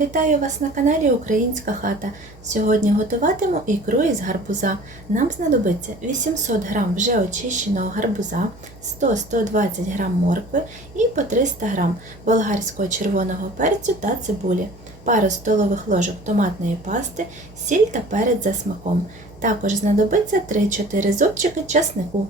Вітаю вас на каналі Українська хата. Сьогодні готуватиму ікру із гарбуза. Нам знадобиться 800 г вже очищеного гарбуза, 100-120 г моркви і по 300 г болгарського червоного перцю та цибулі, пару столових ложок томатної пасти, сіль та перець за смаком. Також знадобиться 3-4 зубчики часнику.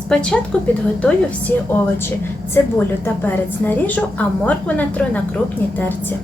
Спочатку підготую всі овочі. Цибулю та перець наріжу, а моркву натру на крупній терці.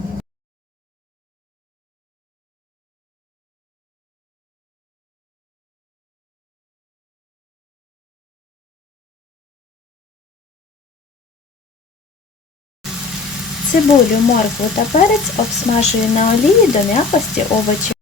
Цибулю, моркву та перець обсмажую на олії до м'якості овочів.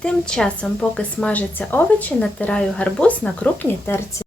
Тим часом, поки смажаться овочі, натираю гарбуз на крупній терці.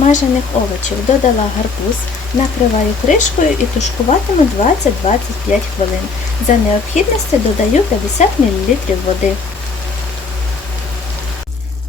До підсмажених овочів додала гарбуз, накриваю кришкою і тушкуватиму 20-25 хвилин. За необхідності додаю 50 мл води.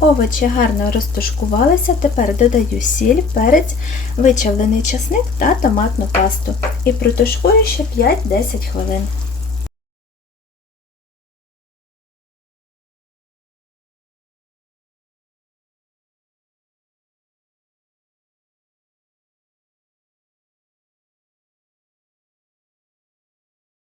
Овочі гарно розтушкувалися, тепер додаю сіль, перець, вичавлений часник та томатну пасту і протушкую ще 5-10 хвилин.